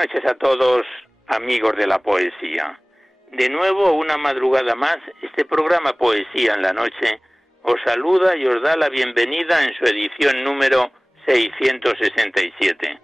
Noches a todos, amigos de la poesía. De nuevo, una madrugada más, este programa Poesía en la Noche os saluda y os da la bienvenida en su edición número 667.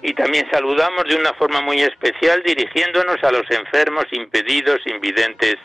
Y también saludamos de una forma muy especial dirigiéndonos a los enfermos, impedidos, invidentes,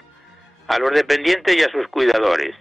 a los dependientes y a sus cuidadores.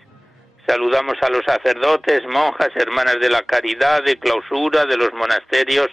Saludamos a los sacerdotes, monjas, hermanas de la caridad, de clausura, de los monasterios,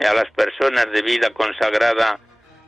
a las personas de vida consagrada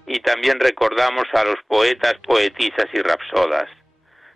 y también recordamos a los poetas, poetisas y rapsodas.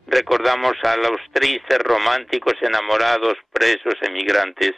Recordamos a los tristes, románticos, enamorados, presos, emigrantes,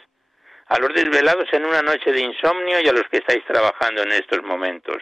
a los desvelados en una noche de insomnio y a los que estáis trabajando en estos momentos.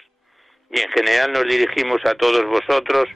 Y en general nos dirigimos a todos vosotros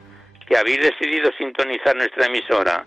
que habéis decidido sintonizar nuestra emisora,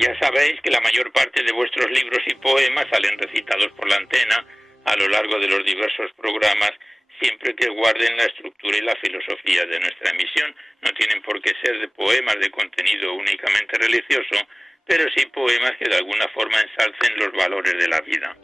Ya sabéis que la mayor parte de vuestros libros y poemas salen recitados por la antena a lo largo de los diversos programas, siempre que guarden la estructura y la filosofía de nuestra emisión. No tienen por qué ser de poemas de contenido únicamente religioso, pero sí poemas que de alguna forma ensalcen los valores de la vida.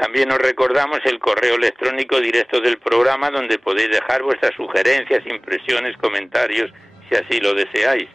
También os recordamos el correo electrónico directo del programa donde podéis dejar vuestras sugerencias, impresiones, comentarios, si así lo deseáis.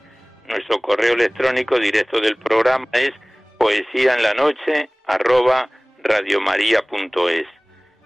Nuestro correo electrónico directo del programa es poesía en la noche radiomaria.es.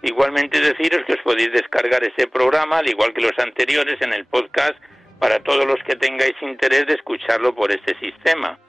Igualmente deciros que os podéis descargar ese programa, al igual que los anteriores, en el podcast para todos los que tengáis interés de escucharlo por este sistema.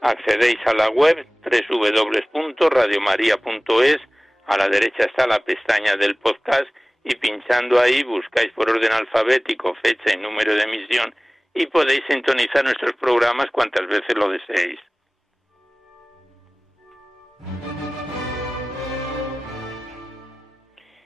Accedéis a la web www.radiomaria.es a la derecha está la pestaña del podcast y pinchando ahí buscáis por orden alfabético fecha y número de emisión y podéis sintonizar nuestros programas cuantas veces lo deseéis.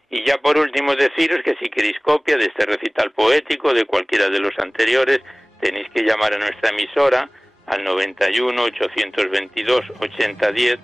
Y ya por último deciros que si queréis copia de este recital poético de cualquiera de los anteriores, tenéis que llamar a nuestra emisora al 91 822 8010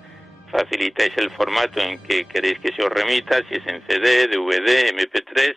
facilitáis el formato en que queréis que se os remita, si es en CD, DVD, MP3,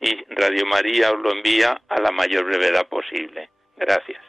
y Radio María os lo envía a la mayor brevedad posible. Gracias.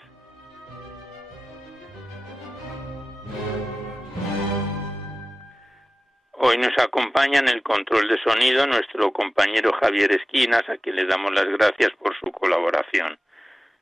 Hoy nos acompaña en el control de sonido nuestro compañero Javier Esquinas, a quien le damos las gracias por su colaboración.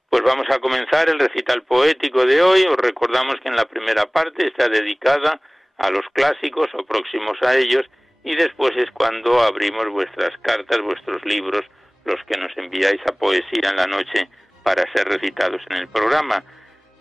Pues vamos a comenzar el recital poético de hoy. Os recordamos que en la primera parte está dedicada a los clásicos o próximos a ellos y después es cuando abrimos vuestras cartas, vuestros libros, los que nos enviáis a poesía en la noche para ser recitados en el programa.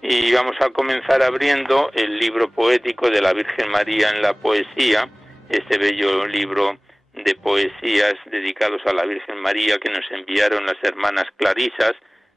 Y vamos a comenzar abriendo el libro poético de la Virgen María en la poesía, este bello libro de poesías dedicados a la Virgen María que nos enviaron las hermanas Clarisas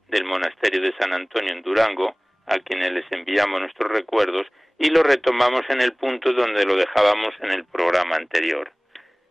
del monasterio de San Antonio en Durango, a quienes les enviamos nuestros recuerdos, y lo retomamos en el punto donde lo dejábamos en el programa anterior.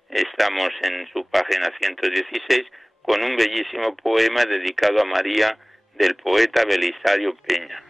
Estamos en su página 116 con un bellísimo poema dedicado a María del poeta Belisario Peña.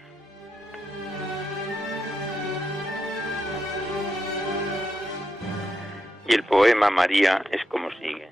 Y el poema María es como sigue.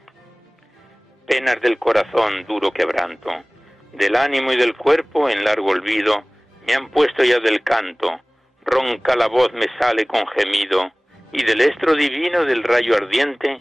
Penas del corazón, duro quebranto, del ánimo y del cuerpo en largo olvido, me han puesto ya del canto, ronca la voz me sale con gemido, y del estro divino del rayo ardiente,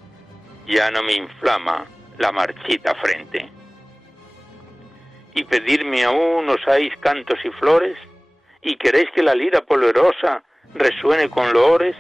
ya no me inflama la marchita frente. Y pedirme aún osáis cantos y flores, y queréis que la lira poderosa resuene con loores,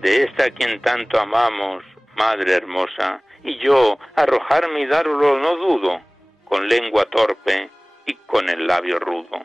de esta a quien tanto amamos, Madre hermosa, y yo arrojarme y darlo no dudo, con lengua torpe y con el labio rudo.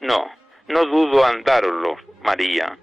No, no dudo andároslo, María,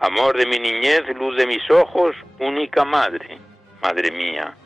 amor de mi niñez, luz de mis ojos, única madre, madre mía.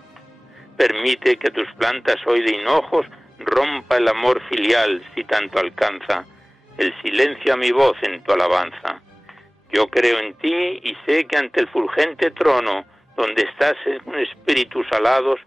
Permite que tus plantas hoy de hinojos rompa el amor filial si tanto alcanza. El silencio a mi voz en tu alabanza. Yo creo en ti y sé que ante el fulgente trono, donde estás en espíritus alados,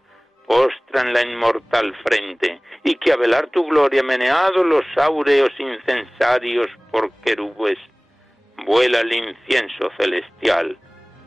postran la inmortal frente, y que a velar tu gloria meneados los áureos incensarios por querubes, vuela el incienso celestial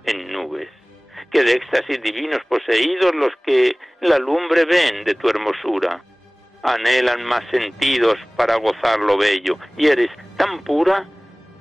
en nubes. Que de éxtasis divinos poseídos los que la lumbre ven de tu hermosura, anhelan más sentidos para gozar lo bello, y eres tan pura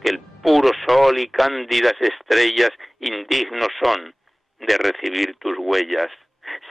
que el puro sol y cándidas estrellas indignos son de recibir tus huellas.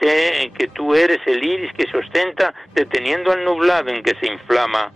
Sé que tú eres el iris que se ostenta deteniendo al nublado en que se inflama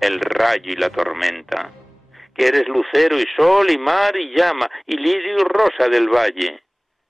el rayo y la tormenta, que eres lucero y sol y mar y llama y lirio y rosa del valle,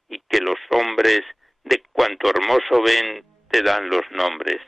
y que los hombres de cuanto hermoso ven te dan los nombres,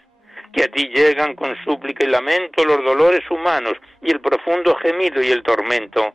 que a ti llegan con súplica y lamento los dolores humanos y el profundo gemido y el tormento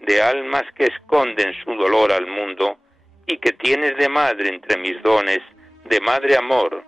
de almas que esconden su dolor al mundo y que tienes de madre entre mis dones, de madre amor,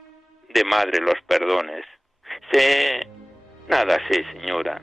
de madre los perdones. Sé, nada sé, señora.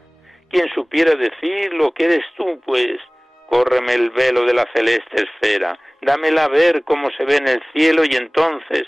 Quien supiera decir lo que eres tú, pues, córreme el velo de la celeste esfera, dámela a ver cómo se ve en el cielo y entonces,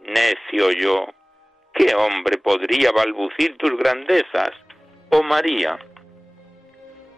necio yo, ¿qué hombre podría balbucir tus grandezas? Oh María,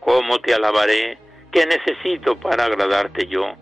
¿cómo te alabaré? ¿Qué necesito para agradarte yo?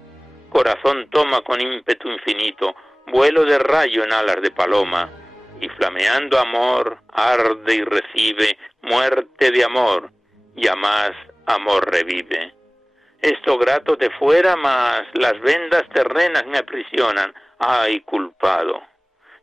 Corazón toma con ímpetu infinito, vuelo de rayo en alas de paloma, y flameando amor arde y recibe muerte de amor, y a más amor revive. Esto grato te fuera, mas las vendas terrenas me aprisionan. ¡Ay, culpado!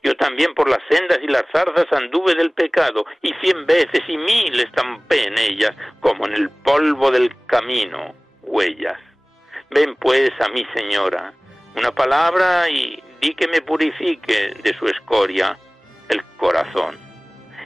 Yo también por las sendas y las zarzas anduve del pecado, y cien veces y mil estampé en ellas, como en el polvo del camino huellas. Ven pues a mi señora, una palabra y di que me purifique de su escoria el corazón.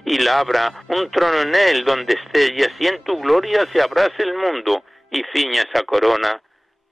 Y labra un trono en él donde esté y así en tu gloria se abrace el mundo y ciña esa corona,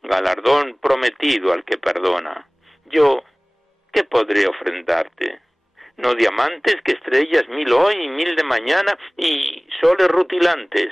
galardón prometido al que perdona. Yo, ¿qué podré ofrendarte? No diamantes que estrellas mil hoy y mil de mañana y soles rutilantes,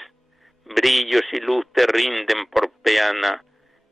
brillos y luz te rinden por peana,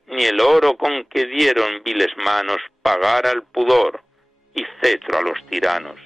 ni el oro con que dieron viles manos pagar al pudor y cetro a los tiranos.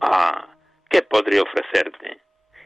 Ah, ¿qué podré ofrecerte?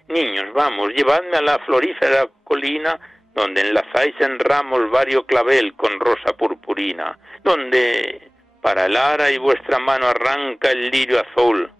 Niños, vamos, llevadme a la florífera colina donde enlazáis en ramos vario clavel con rosa purpurina, donde para el ara y vuestra mano arranca el lirio azul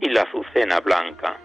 y la azucena blanca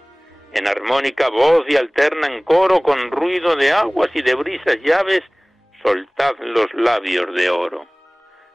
en armónica voz y alterna en coro con ruido de aguas y de brisas llaves, soltad los labios de oro.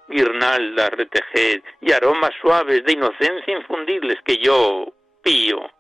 Guirnaldas retejed y aromas suaves de inocencia infundibles que yo, pío,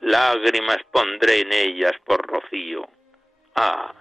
lágrimas pondré en ellas por rocío. Ah,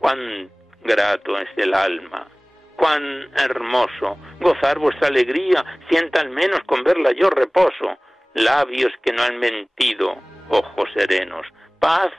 cuán grato es el alma cuán hermoso gozar vuestra alegría, sienta al menos con verla yo reposo, labios que no han mentido, ojos serenos, paz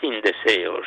sin deseos,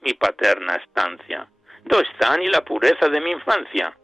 mi paterna estancia. ¿Dónde está ni la pureza de mi infancia?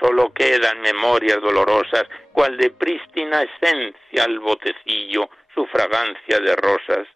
Solo quedan memorias dolorosas, cual de prístina esencia al botecillo, su fragancia de rosas.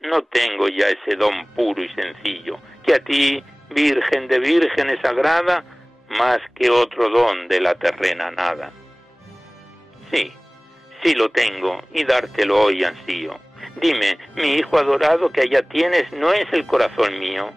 No tengo ya ese don puro y sencillo, que a ti, Virgen de vírgenes sagrada, más que otro don de la terrena nada. Sí, sí lo tengo, y dártelo hoy ansío. Dime, mi hijo adorado que allá tienes no es el corazón mío,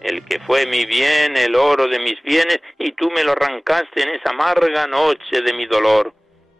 el que fue mi bien, el oro de mis bienes, y tú me lo arrancaste en esa amarga noche de mi dolor,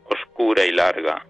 oscura y larga.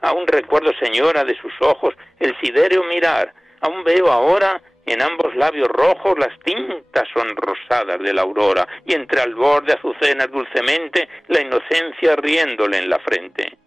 Aún recuerdo, señora, de sus ojos el sidereo mirar, aún veo ahora en ambos labios rojos las tintas sonrosadas de la aurora, y entre al borde azucenas dulcemente la inocencia riéndole en la frente.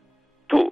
Tú,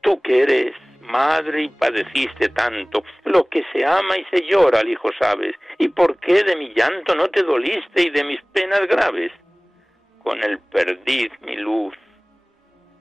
tú que eres madre y padeciste tanto, lo que se ama y se llora al hijo sabes, y por qué de mi llanto no te doliste y de mis penas graves. Con el perdiz mi luz,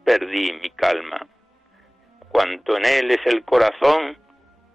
perdí mi calma. Cuanto en él es el corazón,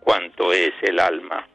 cuanto es el alma.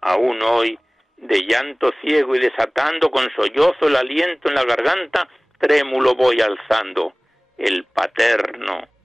Aún hoy, de llanto ciego y desatando con sollozo el aliento en la garganta, trémulo voy alzando el paterno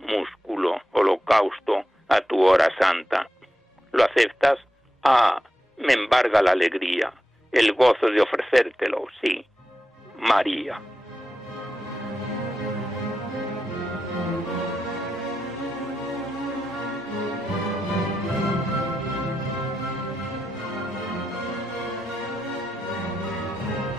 músculo, holocausto a tu hora santa. ¿Lo aceptas? Ah, me embarga la alegría, el gozo de ofrecértelo, sí, María.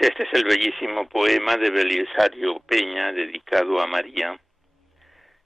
Este es el bellísimo poema de Belisario Peña dedicado a María.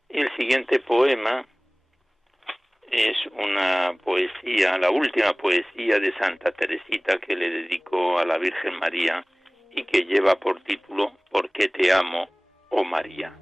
Y el siguiente poema es una poesía, la última poesía de Santa Teresita que le dedicó a la Virgen María y que lleva por título ¿Por qué te amo, oh María?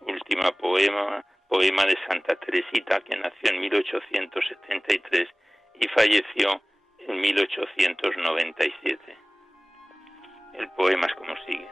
Última poema, poema de Santa Teresita que nació en 1873 y falleció en 1897. El poema es como sigue.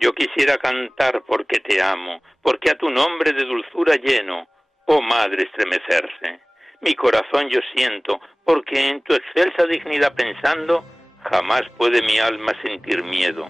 Yo quisiera cantar porque te amo, porque a tu nombre de dulzura lleno, oh madre, estremecerse. Mi corazón yo siento, porque en tu excelsa dignidad pensando, jamás puede mi alma sentir miedo.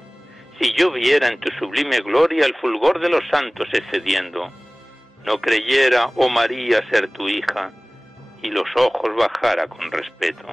Si yo viera en tu sublime gloria el fulgor de los santos excediendo, no creyera, oh María, ser tu hija, y los ojos bajara con respeto.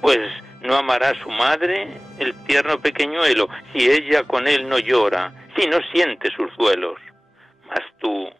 Pues no amará su madre el tierno pequeñuelo, si ella con él no llora, si no siente sus duelos. Mas tú,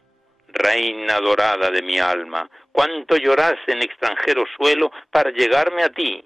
reina dorada de mi alma, cuánto lloras en extranjero suelo para llegarme a ti.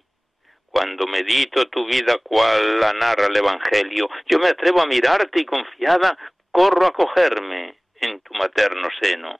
Cuando medito tu vida cual la narra el Evangelio, yo me atrevo a mirarte y confiada corro a cogerme en tu materno seno.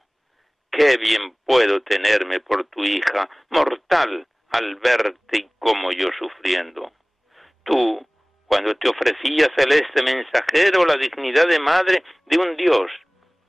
Qué bien puedo tenerme por tu hija, mortal, al verte y como yo sufriendo. Tú, cuando te ofrecía celeste mensajero la dignidad de madre de un Dios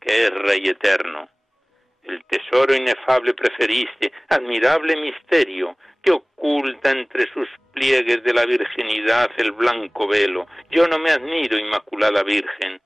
que es Rey eterno. El tesoro inefable preferiste, admirable misterio, que oculta entre sus pliegues de la virginidad el blanco velo. Yo no me admiro, Inmaculada Virgen,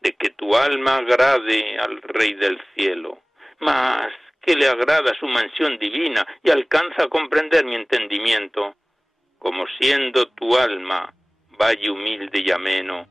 de que tu alma agrade al Rey del cielo, mas que le agrada su mansión divina y alcanza a comprender mi entendimiento, como siendo tu alma valle humilde y ameno,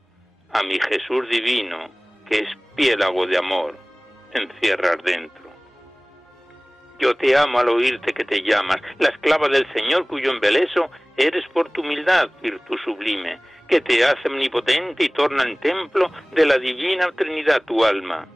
a mi Jesús divino, que es piélago de amor, encierras dentro. Yo te amo al oírte que te llamas, la esclava del Señor cuyo embeleso eres por tu humildad, virtud sublime, que te hace omnipotente y torna en templo de la divina Trinidad tu alma.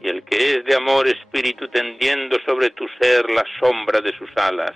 Y el que es de amor espíritu tendiendo sobre tu ser la sombra de sus alas,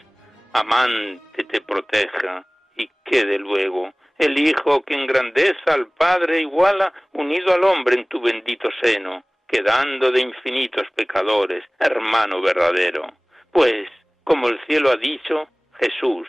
amante te proteja y quede luego el Hijo que engrandeza al Padre iguala unido al hombre en tu bendito seno, quedando de infinitos pecadores, hermano verdadero. Pues, como el cielo ha dicho, Jesús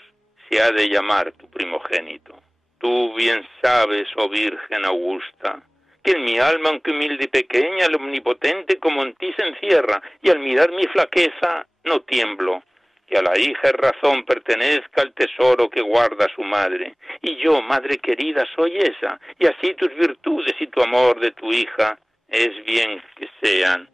se ha de llamar tu primogénito Tú bien sabes, oh Virgen Augusta, que en mi alma, aunque humilde y pequeña, el omnipotente como en ti se encierra, y al mirar mi flaqueza no tiemblo, que a la hija es razón pertenezca el tesoro que guarda su madre, y yo, madre querida, soy esa, y así tus virtudes y tu amor de tu hija es bien que sean,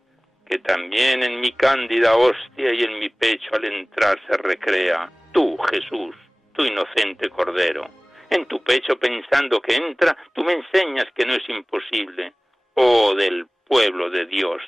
que también en mi cándida hostia y en mi pecho al entrar se recrea, tú, Jesús, tu inocente Cordero. En tu pecho pensando que entra, tú me enseñas que no es imposible. Oh del pueblo de Dios,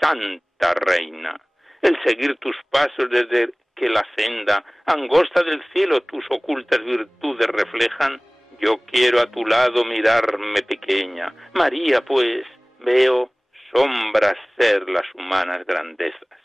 Santa Reina, el seguir tus pasos desde que la senda angosta del cielo tus ocultas virtudes reflejan, yo quiero a tu lado mirarme pequeña. María, pues, veo sombras ser las humanas grandezas.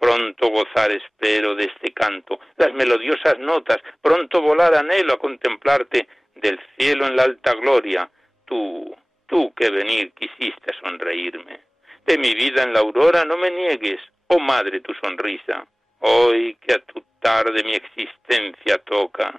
Pronto gozar espero de este canto, las melodiosas notas, pronto volar anhelo a contemplarte del cielo en la alta gloria, tú, tú que venir quisiste sonreírme. De mi vida en la aurora no me niegues, oh madre, tu sonrisa. Hoy que a tu tarde mi existencia toca,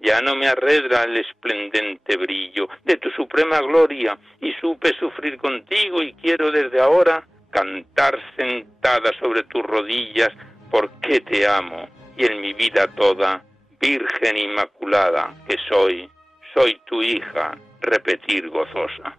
ya no me arredra el esplendente brillo de tu suprema gloria y supe sufrir contigo y quiero desde ahora cantar sentada sobre tus rodillas porque te amo y en mi vida toda, Virgen Inmaculada que soy, soy tu hija, repetir gozosa.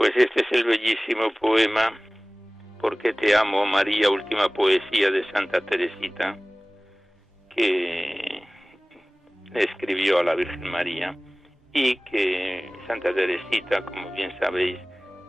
Pues este es el bellísimo poema Porque te amo, María, última poesía de Santa Teresita, que escribió a la Virgen María y que Santa Teresita, como bien sabéis,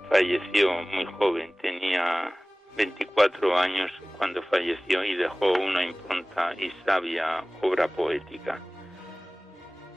falleció muy joven, tenía 24 años cuando falleció y dejó una impronta y sabia obra poética.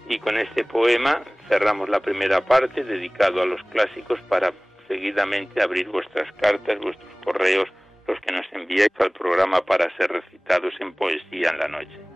Y con este poema cerramos la primera parte dedicado a los clásicos para seguidamente abrir vuestras cartas, vuestros correos, los que nos enviáis al programa para ser recitados en poesía en la noche.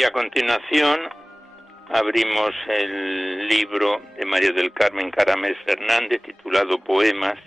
Y a continuación abrimos el libro de María del Carmen Caramés Fernández titulado Poemas,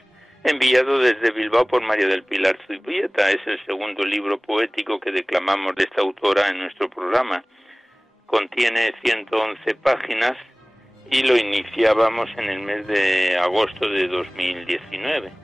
enviado desde Bilbao por María del Pilar Zubieta. Es el segundo libro poético que declamamos de esta autora en nuestro programa. Contiene 111 páginas y lo iniciábamos en el mes de agosto de 2019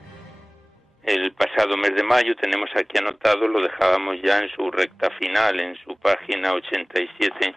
el pasado mes de mayo tenemos aquí anotado, lo dejábamos ya en su recta final, en su página 87,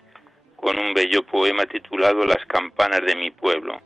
con un bello poema titulado Las campanas de mi pueblo,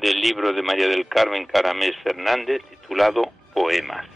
del libro de María del Carmen Caramés Fernández, titulado Poemas.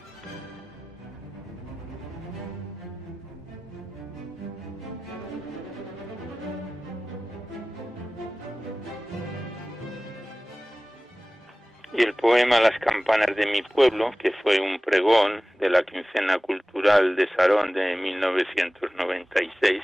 Y el poema Las campanas de mi pueblo, que fue un pregón de la quincena cultural de Sarón de 1996,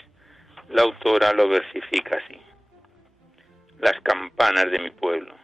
la autora lo versifica así. Las campanas de mi pueblo.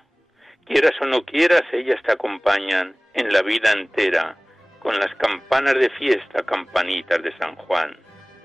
Quieras o no quieras, ellas te acompañan en la vida entera, con las campanas de fiesta, campanitas de San Juan.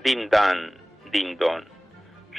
Din dan, din don.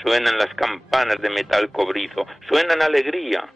Suenan las campanas de metal cobrizo, suenan alegría,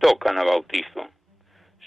tocan a bautizo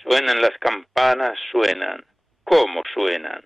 Suenan las campanas, suenan. ¿Cómo suenan?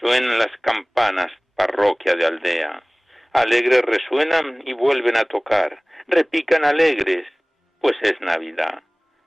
Suenan las campanas, parroquia de aldea. Alegres resuenan y vuelven a tocar. Repican alegres, pues es Navidad.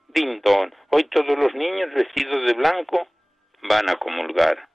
Dindón, hoy todos los niños vestidos de blanco van a comulgar.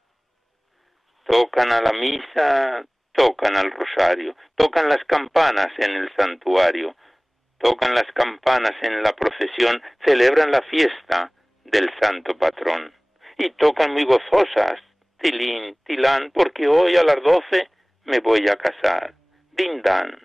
Tocan a la misa, tocan al rosario, tocan las campanas en el santuario, tocan las campanas en la procesión, celebran la fiesta, del santo patrón. Y tocan muy gozosas, tilín, tilán, porque hoy a las doce me voy a casar. Dindan,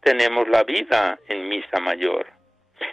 tenemos la vida en misa mayor.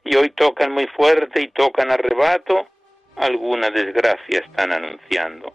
Y hoy tocan muy fuerte y tocan arrebato, alguna desgracia están anunciando.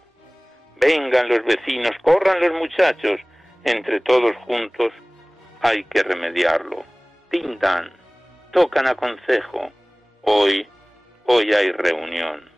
Vengan los vecinos, corran los muchachos, entre todos juntos hay que remediarlo. Dindan, tocan a consejo, hoy hoy hay reunión.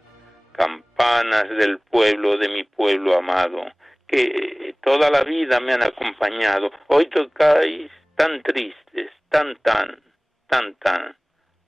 Campanas del pueblo, de mi pueblo amado, que toda la vida me han acompañado. Hoy tocáis tan tristes, tan, tan, tan, tan.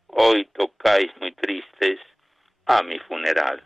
Hoy tocáis muy tristes a mi funeral.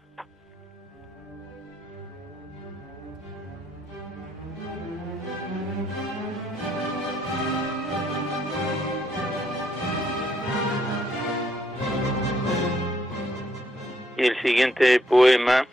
Y el siguiente poema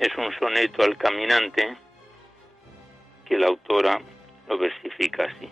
es un soneto al caminante que la autora lo versifica así.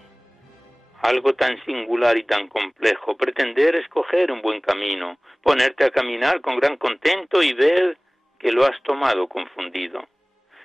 Algo tan singular y tan complejo, pretender escoger un buen camino, ponerte a caminar con gran contento y ver que lo has tomado confundido.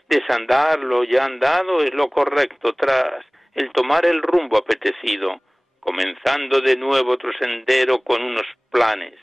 Desandar lo ya andado es lo correcto tras el tomar el rumbo apetecido, comenzando de nuevo otro sendero con unos planes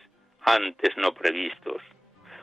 antes no previstos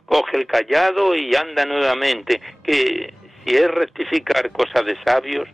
coge el callado y anda nuevamente, que si es rectificar cosa de sabios,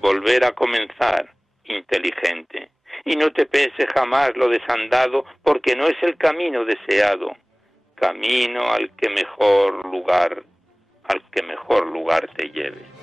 volver a comenzar inteligente. Y no te pese jamás lo desandado, porque no es el camino deseado, camino al que mejor lugar, al que mejor lugar te lleve.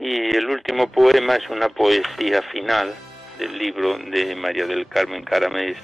Y el último poema es una poesía final del libro de María del Carmen Caramés,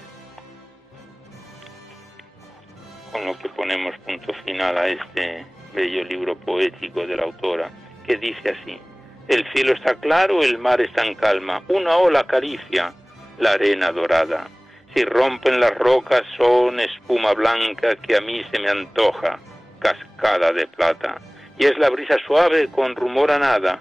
con lo que ponemos punto final a este bello libro poético de la autora, que dice así, el cielo está claro, el mar está en calma, una ola acaricia la arena dorada, si rompen las rocas son espuma blanca que a mí se me antoja, cascada de plata, y es la brisa suave con rumor a nada,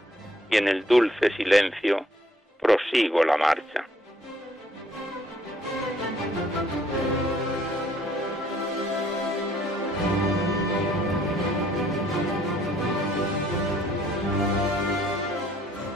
y en el dulce silencio prosigo la marcha.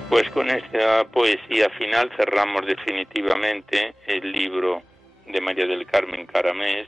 Pues con esta poesía final cerramos definitivamente el libro de María del Carmen Caramés,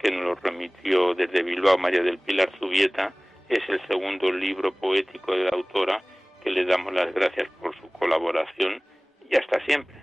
que nos lo remitió desde Bilbao María del Pilar Zubieta. Es el segundo libro poético de la autora que le damos las gracias por su colaboración y hasta siempre.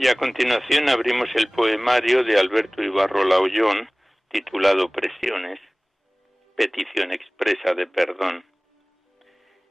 Y a continuación abrimos el poemario de Alberto Ibarro Laollón, titulado Presiones, petición expresa de perdón,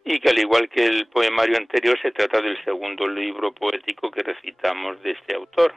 y que al igual que el poemario anterior se trata del segundo libro poético que recitamos de este autor.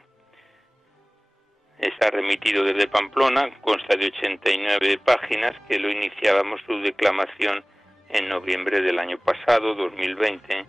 Está remitido desde Pamplona, consta de 89 páginas que lo iniciábamos su declamación en noviembre del año pasado, 2020,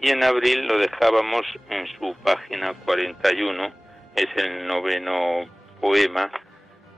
y en abril lo dejábamos en su página 41, es el noveno poema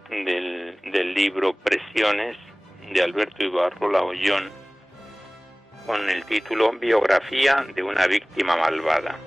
del, libro Presiones de Alberto Ibarro Laollón con el título Biografía de una víctima malvada.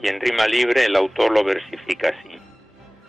Y en rima libre el autor lo versifica así.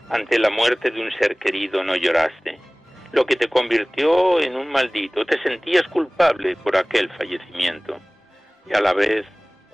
Ante la muerte de un ser querido no lloraste. Lo que te convirtió en un maldito, te sentías culpable por aquel fallecimiento y a la vez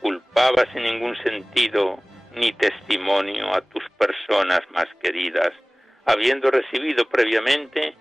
culpaba sin ningún sentido ni testimonio a tus personas más queridas, habiendo recibido previamente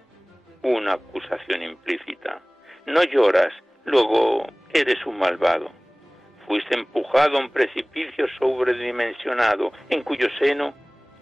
una acusación implícita. No lloras, luego eres un malvado. Fuiste empujado a un precipicio sobredimensionado, en cuyo seno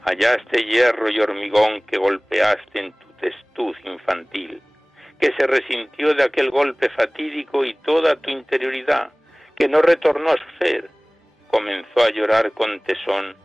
hallaste hierro y hormigón que golpeaste en tu testuz infantil, que se resintió de aquel golpe fatídico y toda tu interioridad que no retornó a su ser, comenzó a llorar con tesón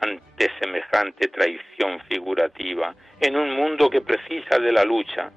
ante semejante traición figurativa en un mundo que precisa de la lucha.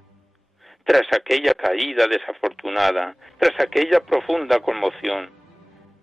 Tras aquella caída desafortunada, tras aquella profunda conmoción,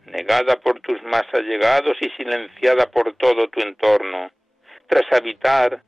negada por tus más allegados y silenciada por todo tu entorno, tras habitar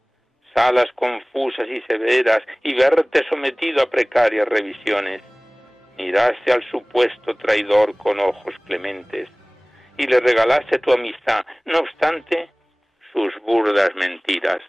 salas confusas y severas y verte sometido a precarias revisiones, Miraste al supuesto traidor con ojos clementes y le regalaste tu amistad, no obstante sus burdas mentiras.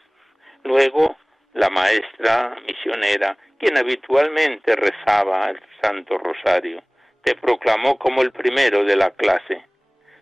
Luego, la maestra misionera, quien habitualmente rezaba el Santo Rosario, te proclamó como el primero de la clase.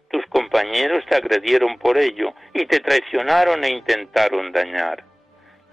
Tus compañeros te agredieron por ello y te traicionaron e intentaron dañar,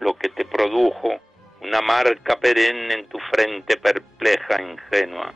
lo que te produjo una marca perenne en tu frente perpleja, ingenua,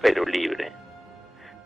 pero libre.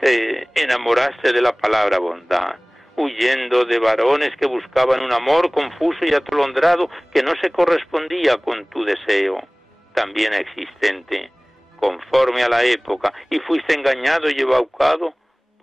Te enamoraste de la palabra bondad, huyendo de varones que buscaban un amor confuso y atolondrado que no se correspondía con tu deseo, también existente, conforme a la época, y fuiste engañado y embaucado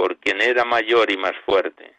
por quien era mayor y más fuerte.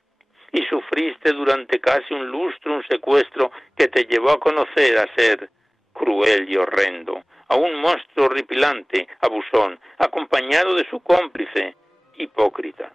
Y sufriste durante casi un lustro un secuestro que te llevó a conocer a ser cruel y horrendo, a un monstruo horripilante, abusón, acompañado de su cómplice, hipócrita,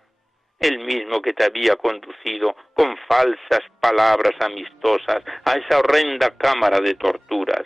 el mismo que te había conducido con falsas palabras amistosas a esa horrenda cámara de torturas,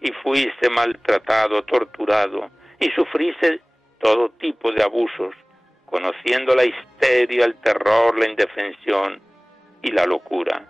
y fuiste maltratado, torturado, y sufriste todo tipo de abusos, conociendo la histeria, el terror, la indefensión y la locura.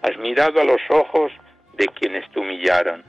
Has mirado a los ojos de quienes te humillaron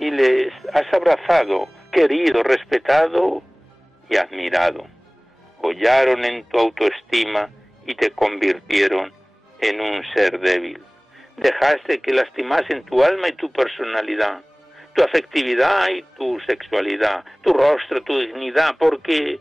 y les has abrazado, querido, respetado y admirado. Hollaron en tu autoestima y te convirtieron en un ser débil. Dejaste que lastimasen tu alma y tu personalidad, tu afectividad y tu sexualidad, tu rostro, tu dignidad, porque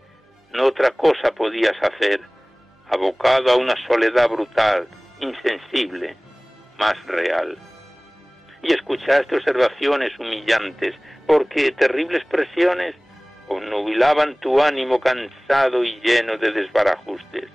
no otra cosa podías hacer, abocado a una soledad brutal, insensible, más real y escuchaste observaciones humillantes, porque terribles presiones obnubilaban tu ánimo cansado y lleno de desbarajustes.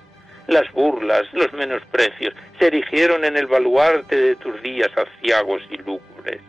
Las burlas, los menosprecios se erigieron en el baluarte de tus días aciagos y lúgubres,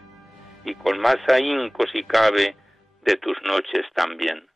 y con más ahínco si cabe de tus noches también.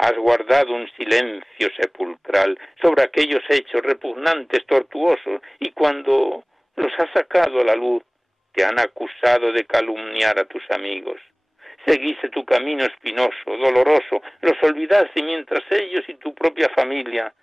Has guardado un silencio sepulcral sobre aquellos hechos repugnantes, tortuosos, y cuando los has sacado a la luz, te han acusado de calumniar a tus amigos. Seguiste tu camino espinoso, doloroso, los olvidaste mientras ellos y tu propia familia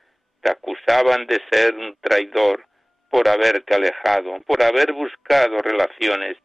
te acusaban de ser un traidor por haberte alejado, por haber buscado relaciones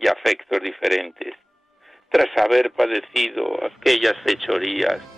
y afectos diferentes. Tras haber padecido aquellas fechorías,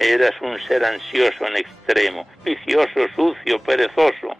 eras un ser ansioso en extremo, vicioso, sucio, perezoso,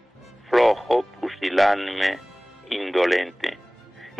flojo, pusilánime, indolente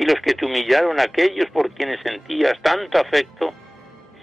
y los que te humillaron aquellos por quienes sentías tanto afecto,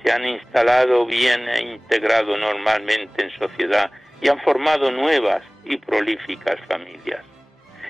se han instalado bien e integrado normalmente en sociedad y han formado nuevas y prolíficas familias.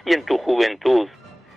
Y en tu juventud,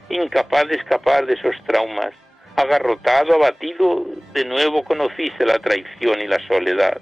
incapaz de escapar de esos traumas, agarrotado, abatido, de nuevo conociste la traición y la soledad.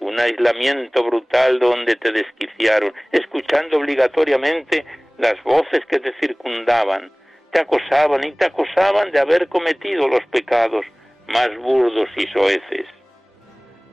Un aislamiento brutal donde te desquiciaron, escuchando obligatoriamente las voces que te circundaban, te acosaban y te acosaban de haber cometido los pecados más burdos y soeces.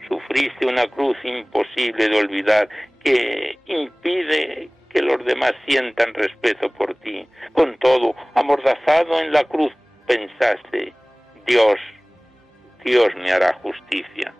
Sufriste una cruz imposible de olvidar que impide que los demás sientan respeto por ti. Con todo, amordazado en la cruz, pensaste, Dios, Dios me hará justicia.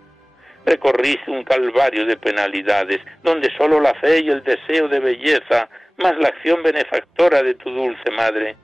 Recorriste un calvario de penalidades, donde solo la fe y el deseo de belleza, más la acción benefactora de tu dulce madre,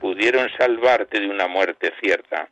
pudieron salvarte de una muerte cierta.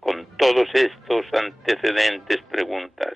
Con todos estos antecedentes preguntas,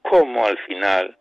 ¿cómo al final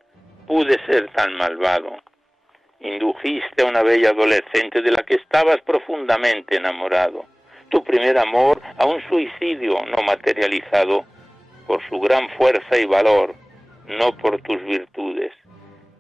pude ser tan malvado? Indujiste a una bella adolescente de la que estabas profundamente enamorado, tu primer amor a un suicidio no materializado por su gran fuerza y valor, no por tus virtudes.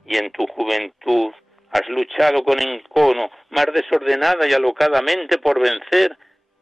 Y en tu juventud Has luchado con encono, más desordenada y alocadamente por vencer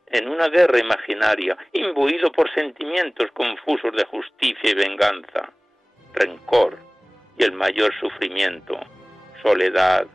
en una guerra imaginaria, imbuido por sentimientos confusos de justicia y venganza, rencor y el mayor sufrimiento, soledad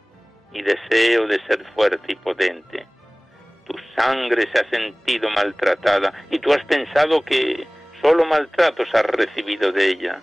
y deseo de ser fuerte y potente. Tu sangre se ha sentido maltratada y tú has pensado que solo maltratos has recibido de ella.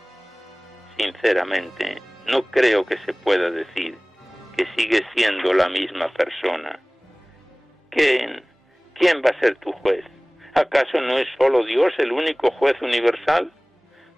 Sinceramente, no creo que se pueda decir que sigue siendo la misma persona. ¿Quién, ¿Quién va a ser tu juez? ¿Acaso no es solo Dios el único juez universal?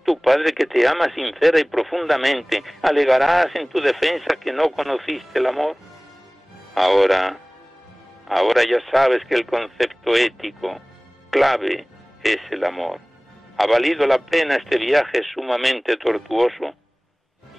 Tu Padre que te ama sincera y profundamente, alegarás en tu defensa que no conociste el amor. Ahora, ahora ya sabes que el concepto ético clave es el amor. ¿Ha valido la pena este viaje sumamente tortuoso?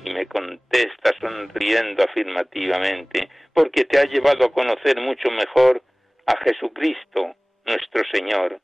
Y me contesta sonriendo afirmativamente, porque te ha llevado a conocer mucho mejor a Jesucristo, nuestro Señor,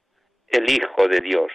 el Hijo de Dios.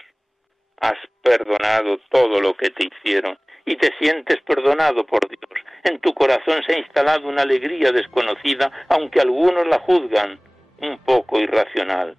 Has perdonado todo lo que te hicieron y te sientes perdonado por Dios. En tu corazón se ha instalado una alegría desconocida, aunque algunos la juzgan un poco irracional.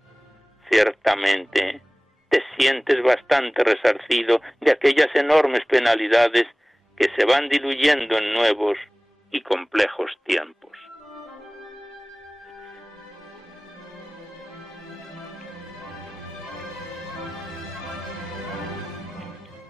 Ciertamente, te sientes bastante resarcido de aquellas enormes penalidades que se van diluyendo en nuevos y complejos tiempos.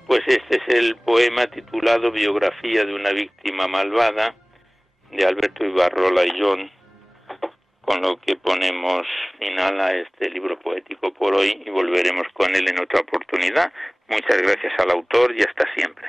Pues este es el poema titulado Biografía de una víctima malvada de Alberto Ibarrola y John, con lo que ponemos final a este libro poético por hoy y volveremos con él en otra oportunidad. Muchas gracias al autor y hasta siempre.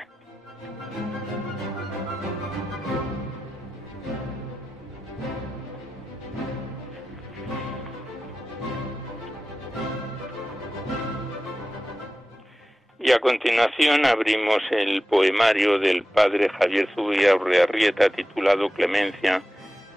Y a continuación abrimos el poemario del padre Javier Zubia Urrearrieta titulado Clemencia,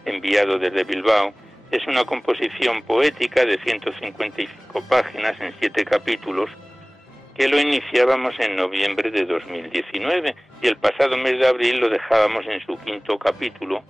enviado desde Bilbao. Es una composición poética de 155 páginas en siete capítulos que lo iniciábamos en noviembre de 2019 y el pasado mes de abril lo dejábamos en su quinto capítulo,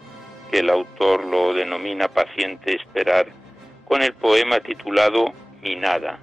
que el autor lo denomina Paciente Esperar, con el poema titulado Mi Nada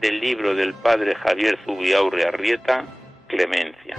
del libro del padre Javier Zubiaurre Arrieta, Clemencia.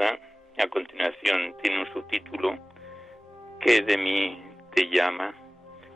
A continuación, tiene un subtítulo, ¿Qué de mí te llama?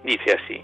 Dice así.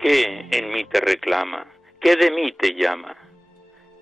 ¿Qué en mí te reclama? ¿Qué de mí te llama?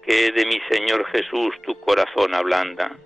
¿Qué de mi Señor Jesús tu corazón ablanda?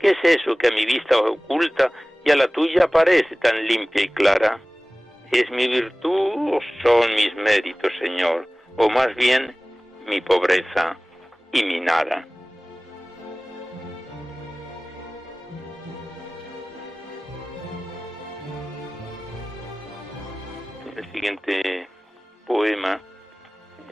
¿Qué es eso que a mi vista oculta y a la tuya parece tan limpia y clara? ¿Es mi virtud o son mis méritos, Señor? O más bien mi pobreza y mi nada. El siguiente poema,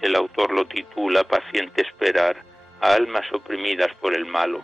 el autor lo titula Paciente esperar a almas oprimidas por el malo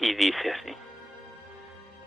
y dice así,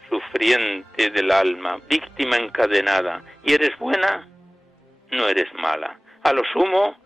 sufriente del alma, víctima encadenada, y eres buena, no eres mala, a lo sumo,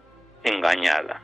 engañada.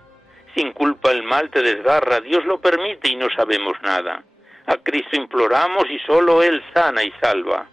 Sin culpa el mal te desgarra, Dios lo permite y no sabemos nada. A Cristo imploramos y solo Él sana y salva.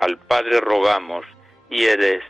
Al Padre rogamos y eres,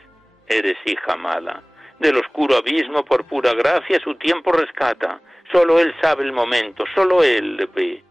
eres hija amada del oscuro abismo por pura gracia su tiempo rescata. Solo Él sabe el momento, solo Él ve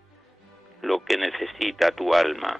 lo que necesita tu alma.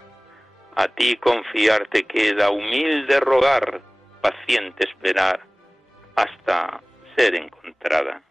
A ti confiarte queda, humilde rogar, paciente esperar, hasta ser encontrada.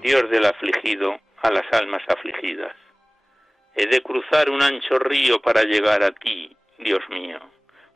Dios del afligido, a las almas afligidas. He de cruzar un ancho río para llegar a ti, Dios mío.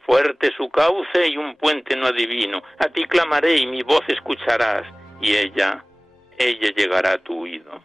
Fuerte su cauce y un puente no adivino. A ti clamaré y mi voz escucharás, y ella, ella llegará a tu oído.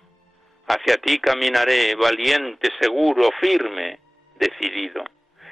Hacia ti caminaré, valiente, seguro, firme, decidido.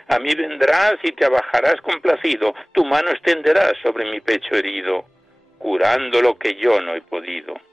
A mí vendrás y te abajarás complacido, tu mano extenderás sobre mi pecho herido, curando lo que yo no he podido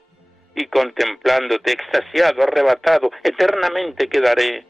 y contemplándote extasiado, arrebatado, eternamente quedaré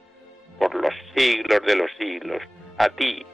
por los siglos de los siglos, a ti,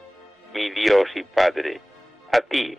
mi Dios y Padre, a ti,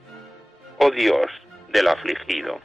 oh Dios del afligido.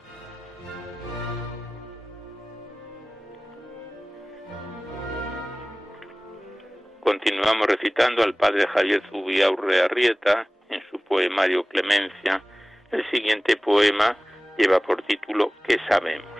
Continuamos recitando al padre Javier Zubiaurre Arrieta en su poemario Clemencia. El siguiente poema lleva por título ¿Qué sabemos?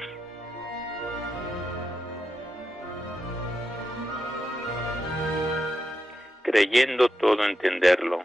Creyendo todo entenderlo.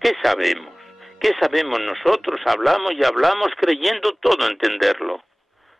¿Qué sabemos? ¿Qué sabemos nosotros? Hablamos y hablamos creyendo todo entenderlo.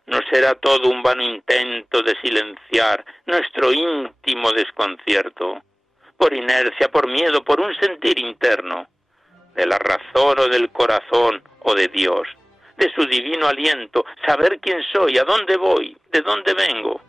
¿No será todo un vano intento de silenciar nuestro íntimo desconcierto? Por inercia, por miedo, por un sentir interno, de la razón o del corazón o de Dios, de su divino aliento, saber quién soy, a dónde voy, de dónde vengo.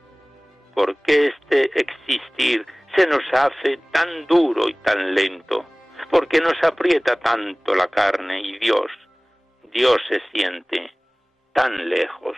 ¿Por qué este existir se nos hace tan duro y tan lento? ¿Por qué nos aprieta tanto la carne y Dios, Dios se siente tan lejos?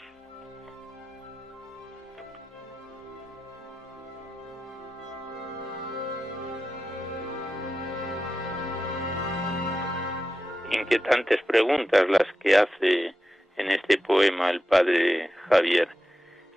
inquietantes preguntas las que hace en este poema el padre Javier.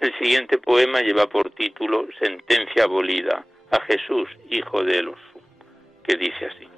El siguiente poema lleva por título Sentencia abolida a Jesús, hijo de Elos, que dice así.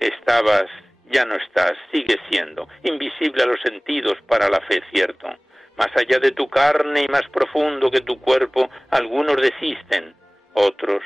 Estabas, ya no estás, sigues siendo, invisible a los sentidos para la fe cierto. Más allá de tu carne y más profundo que tu cuerpo, algunos desisten, otros,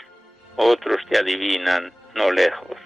otros te adivinan, no lejos.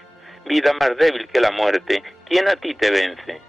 Vida más débil que la muerte, ¿quién a ti te vence?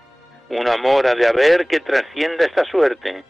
Un amor ha de haber que trascienda esta suerte.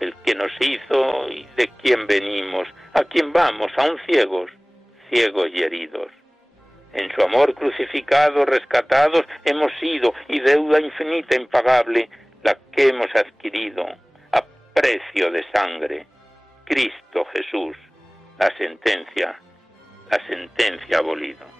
El que nos hizo y de quién venimos, a quién vamos, aún ciegos, ciegos y heridos. En su amor crucificado, rescatados, hemos sido, y deuda infinita impagable, la que hemos adquirido, a precio de sangre. Cristo Jesús, la sentencia, la sentencia abolido.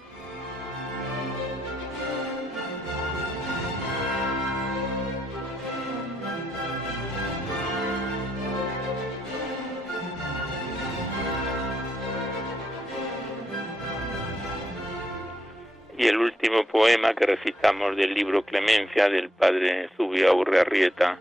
Y el último poema que recitamos del libro Clemencia del padre Zubia Urrearrieta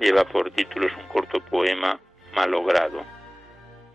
lleva por título, es un corto poema, Malogrado.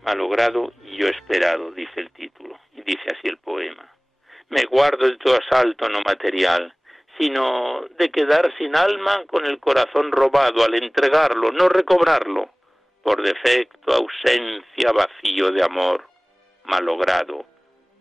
Malogrado y yo esperado, dice el título, y dice así el poema. Me guardo de todo asalto no material, sino de quedar sin alma con el corazón robado al entregarlo, no recobrarlo, por defecto, ausencia, vacío de amor, malogrado,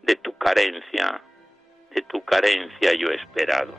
de tu carencia, de tu carencia yo he esperado.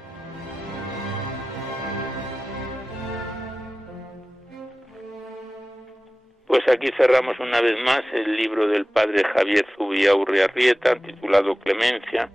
Pues aquí cerramos una vez más el libro del padre Javier Zubia Urriarrieta, titulado Clemencia,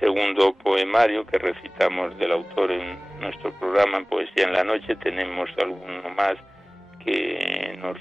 segundo poemario que recitamos del autor en nuestro programa en Poesía en la Noche. Tenemos alguno más que nos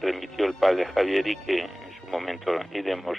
remitió el padre Javier y que en su momento iremos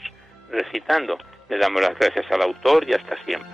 recitando. Le damos las gracias al autor y hasta siempre.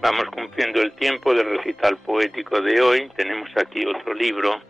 Vamos cumpliendo el tiempo del recital poético de hoy. Tenemos aquí otro libro.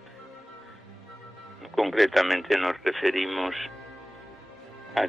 Concretamente nos referimos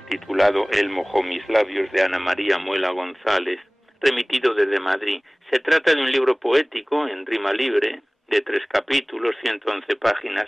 titulado El mojó mis labios de Ana María Muela González, remitido desde Madrid. Se trata de un libro poético en rima libre, de tres capítulos, 111 páginas,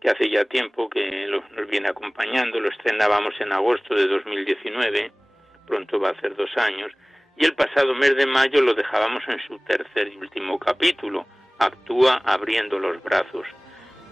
que hace ya tiempo que nos viene acompañando. Lo estrenábamos en agosto de 2019, pronto va a ser dos años, y el pasado mes de mayo lo dejábamos en su tercer y último capítulo, Actúa abriendo los brazos.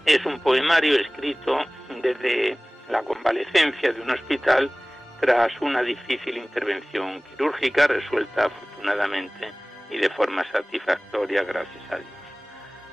Es un poemario escrito desde la convalecencia de un hospital tras una difícil intervención quirúrgica resuelta afortunadamente y de forma satisfactoria, gracias a Dios.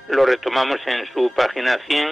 Lo retomamos en su página 100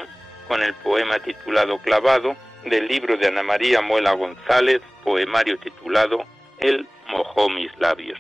con el poema titulado Clavado del libro de Ana María Muela González, poemario titulado Él mojó mis labios.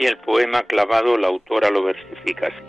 Y el poema Clavado, la autora lo versifica así.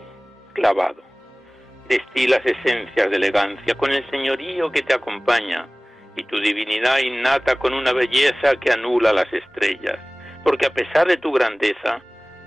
Clavado. Destilas esencias de elegancia con el señorío que te acompaña y tu divinidad innata con una belleza que anula las estrellas, porque a pesar de tu grandeza,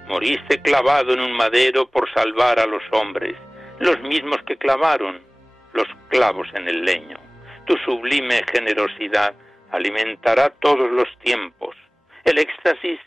moriste clavado en un madero por salvar a los hombres, los mismos que clavaron, los clavos en el leño. Tu sublime generosidad alimentará todos los tiempos. El éxtasis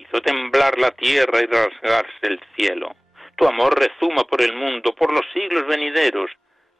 hizo temblar la tierra y rasgarse el cielo. Tu amor rezuma por el mundo, por los siglos venideros,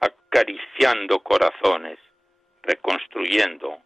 acariciando corazones, reconstruyendo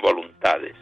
voluntades.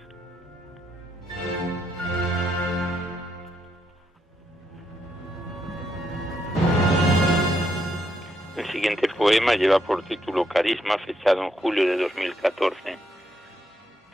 El siguiente poema lleva por título Carisma, fechado en julio de 2014.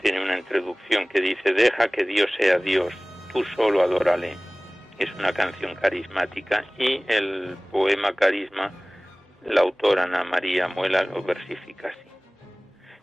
Tiene una introducción que dice, deja que Dios sea Dios, tú solo adórale. Es una canción carismática y el poema Carisma, la autora Ana María Muela lo versifica así.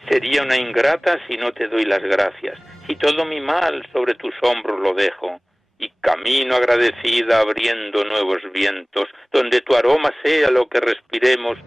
Sería una ingrata si no te doy las gracias, si todo mi mal sobre tus hombros lo dejo, y camino agradecida abriendo nuevos vientos, donde tu aroma sea lo que respiremos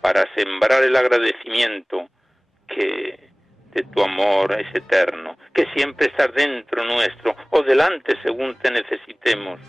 para sembrar el agradecimiento que tu amor es eterno, que siempre estás dentro nuestro o delante según te necesitemos,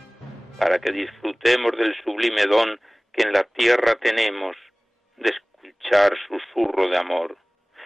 para que disfrutemos del sublime don que en la tierra tenemos de escuchar susurro de amor,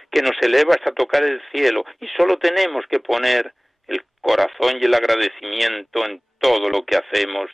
que nos eleva hasta tocar el cielo y solo tenemos que poner el corazón y el agradecimiento en todo lo que hacemos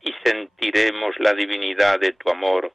y sentiremos la divinidad de tu amor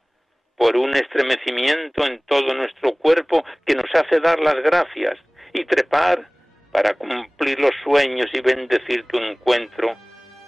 por un estremecimiento en todo nuestro cuerpo que nos hace dar las gracias y trepar para cumplir los sueños y bendecir tu encuentro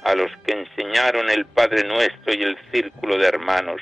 a los que enseñaron el Padre nuestro y el círculo de hermanos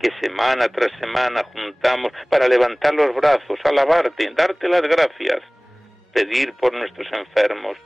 que semana tras semana juntamos para levantar los brazos, alabarte, darte las gracias pedir por nuestros enfermos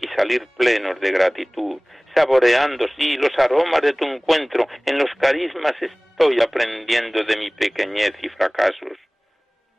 y salir plenos de gratitud, saboreando, sí, los aromas de tu encuentro. En los carismas estoy aprendiendo de mi pequeñez y fracasos.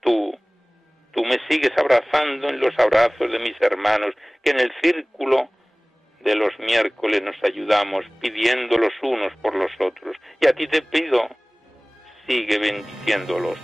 Tú, tú me sigues abrazando en los abrazos de mis hermanos, que en el círculo de los miércoles nos ayudamos, pidiendo los unos por los otros. Y a ti te pido, sigue bendiciéndolos,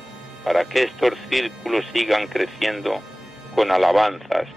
para que estos círculos sigan creciendo con alabanzas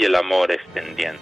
y el amor extendiendo.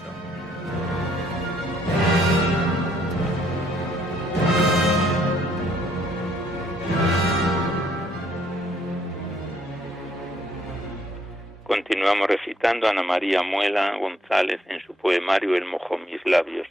Continuamos recitando a Ana María Muela González en su poemario El mojó mis labios.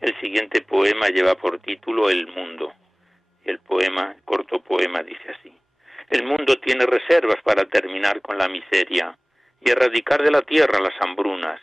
El siguiente poema lleva por título El mundo. El poema, corto poema, dice así. El mundo tiene reservas para terminar con la miseria y erradicar de la tierra las hambrunas.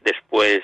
Después,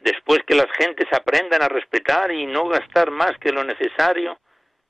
después que las gentes aprendan a respetar y no gastar más que lo necesario,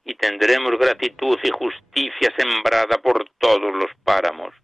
y tendremos gratitud y justicia sembrada por todos los páramos.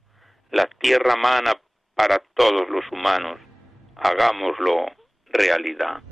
La tierra mana para todos los humanos. Hagámoslo realidad.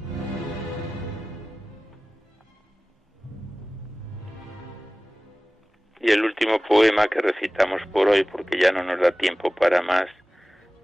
Y el último poema que recitamos por hoy, porque ya no nos da tiempo para más,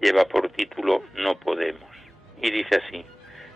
lleva por título No podemos. Y dice así,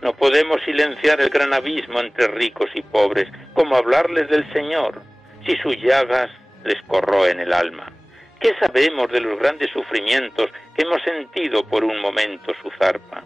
no podemos silenciar el gran abismo entre ricos y pobres, como hablarles del Señor, si sus llagas les corroen el alma. ¿Qué sabemos de los grandes sufrimientos que hemos sentido por un momento su zarpa?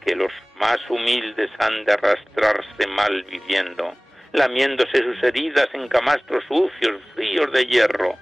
Que los más humildes han de arrastrarse mal viviendo, lamiéndose sus heridas en camastros sucios, fríos de hierro.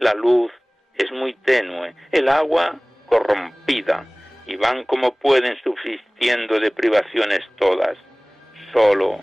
La luz es muy tenue, el agua corrompida y van como pueden subsistiendo de privaciones todas. Solo,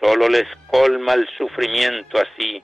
solo les colma el sufrimiento así,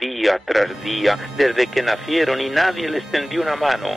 día tras día, desde que nacieron y nadie les tendió una mano,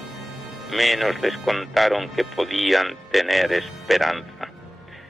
menos les contaron que podían tener esperanza.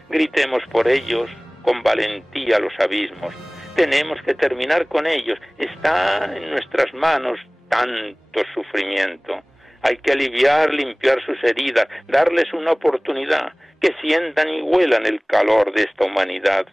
Gritemos por ellos con valentía los abismos. Tenemos que terminar con ellos. Está en nuestras manos tanto sufrimiento hay que aliviar, limpiar sus heridas, darles una oportunidad, que sientan y huelan el calor de esta humanidad,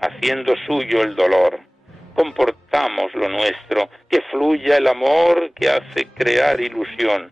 haciendo suyo el dolor. Comportamos lo nuestro, que fluya el amor que hace crear ilusión,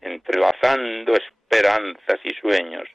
entrelazando esperanzas y sueños.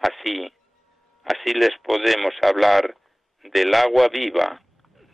Así, así les podemos hablar del agua viva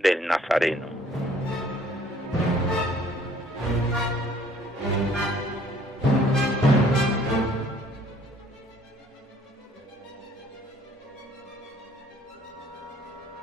del Nazareno.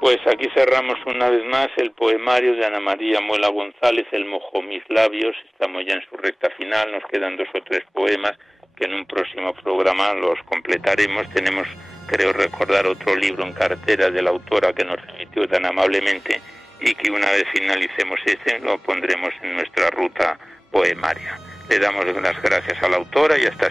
Pues aquí cerramos una vez más el poemario de Ana María Muela González, El mojó mis labios. Estamos ya en su recta final, nos quedan dos o tres poemas que en un próximo programa los completaremos. Tenemos, creo recordar, otro libro en cartera de la autora que nos remitió tan amablemente y que una vez finalicemos este lo pondremos en nuestra ruta poemaria. Le damos las gracias a la autora y hasta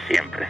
siempre.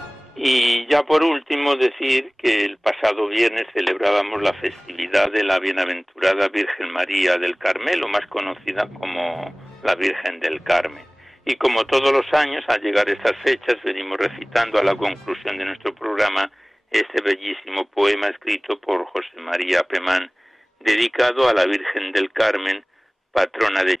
Y ya por último decir que el pasado viernes celebrábamos la festividad de la bienaventurada Virgen María del Carmelo, más conocida como la Virgen del Carmen. Y como todos los años, al llegar a estas fechas, venimos recitando a la conclusión de nuestro programa este bellísimo poema escrito por José María Pemán, dedicado a la Virgen del Carmen, patrona de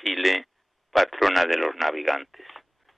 Chile, patrona de los navegantes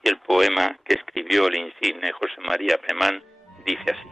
y el poema que escribió el insigne José María Pemán dice así.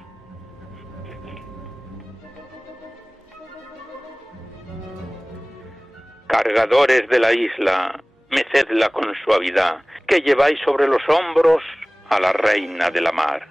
Cargadores de la isla, mecedla con suavidad, que lleváis sobre los hombros a la reina de la mar.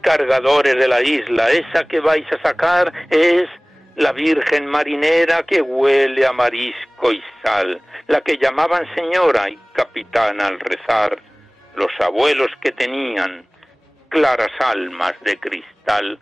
Cargadores de la isla, esa que vais a sacar es la Virgen marinera que huele a marisco y sal, la que llamaban señora y capitana al rezar los abuelos que tenían claras almas de cristal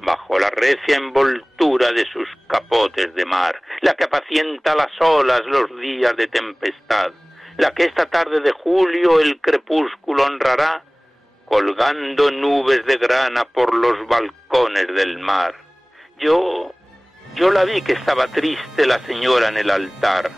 bajo la recia envoltura de sus capotes de mar, la que apacienta las olas los días de tempestad, la que esta tarde de julio el crepúsculo honrará, colgando nubes de grana por los balcones del mar. Yo, yo la vi que estaba triste la señora en el altar,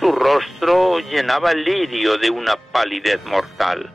su rostro llenaba el lirio de una palidez mortal.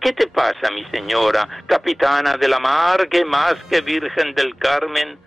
¿Qué te pasa, mi señora, capitana de la mar, que más que Virgen del Carmen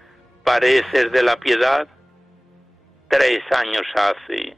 pareces de la piedad? Tres años hace,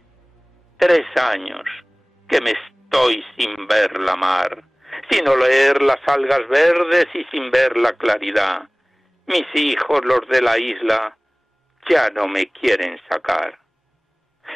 tres años que me estoy sin ver la mar, sin oler las algas verdes y sin ver la claridad. Mis hijos, los de la isla, ya no me quieren sacar.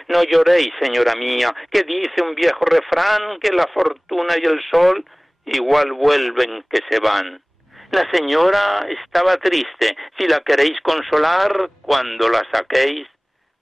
No lloréis, señora mía, que dice un viejo refrán que la fortuna y el sol igual vuelven que se van. La señora estaba triste. Si la queréis consolar, cuando la saquéis,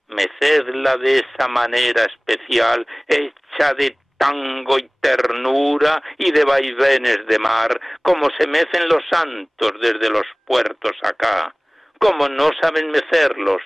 mecedla de esa manera especial, hecha de tango y ternura y de vaivenes de mar, como se mecen los santos desde los puertos acá, como no saben mecerlos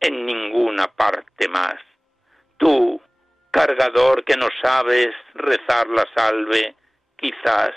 en ninguna parte más. Tú, cargador que no sabes rezar la salve, quizás.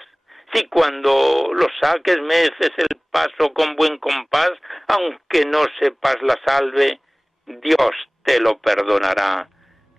Si cuando lo saques meces el paso con buen compás, aunque no sepas la salve, Dios te lo perdonará.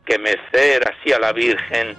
Que mecer así a la Virgen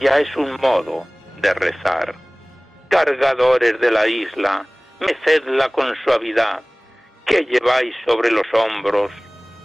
ya es un modo de rezar. Cargadores de la isla, mecedla con suavidad, que lleváis sobre los hombros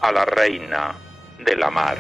a la reina de la mar.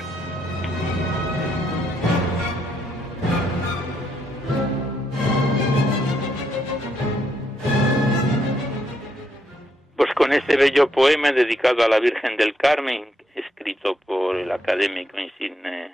Este bello poema dedicado a la Virgen del Carmen, escrito por el académico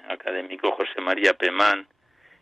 académico José María Pemán,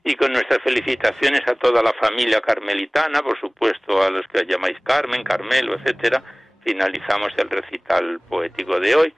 y con nuestras felicitaciones a toda la familia carmelitana, por supuesto a los que llamáis Carmen, Carmelo, etcétera, finalizamos el recital poético de hoy,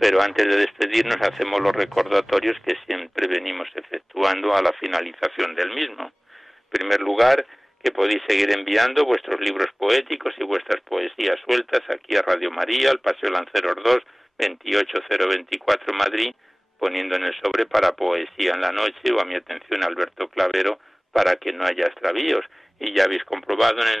pero antes de despedirnos hacemos los recordatorios que siempre venimos efectuando a la finalización del mismo. En primer lugar, que podéis seguir enviando vuestros libros poéticos y vuestras poesías sueltas aquí a Radio María, al Paseo Lanceros 2, 28024 Madrid, poniendo en el sobre para poesía en la noche o a mi atención Alberto Clavero para que no haya extravíos. Y ya habéis comprobado en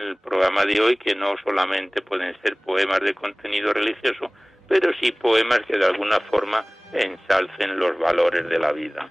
el programa de hoy que no solamente pueden ser poemas de contenido religioso, pero sí poemas que de alguna forma ensalcen los valores de la vida.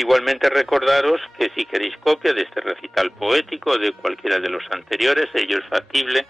Igualmente recordaros que si queréis copia de este recital poético o de cualquiera de los anteriores, ello es factible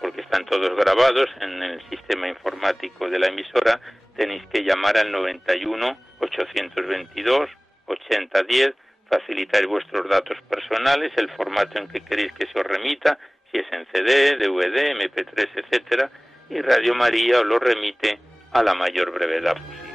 porque están todos grabados en el sistema informático de la emisora, tenéis que llamar al 91 822 8010, facilitar vuestros datos personales, el formato en que queréis que se os remita, si es en CD, DVD, MP3, etcétera, y Radio María os lo remite a la mayor brevedad posible.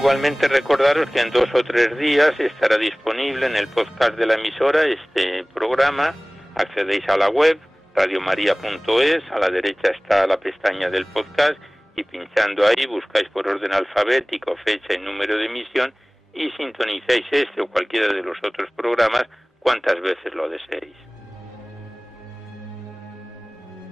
Igualmente recordaros que en dos o tres días estará disponible en el podcast de la emisora este programa. Accedéis a la web radiomaria.es, a la derecha está la pestaña del podcast y pinchando ahí buscáis por orden alfabético fecha y número de emisión y sintonizáis este o cualquiera de los otros programas cuantas veces lo deseéis.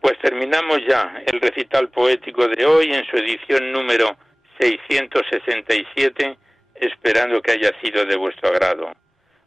Pues terminamos ya el recital poético de hoy en su edición número 667, esperando que haya sido de vuestro agrado.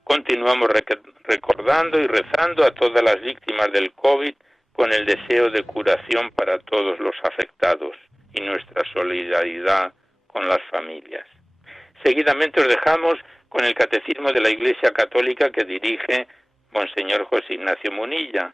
Continuamos recordando y rezando a todas las víctimas del COVID con el deseo de curación para todos los afectados y nuestra solidaridad con las familias. Seguidamente os dejamos con el Catecismo de la Iglesia Católica que dirige Monseñor José Ignacio Munilla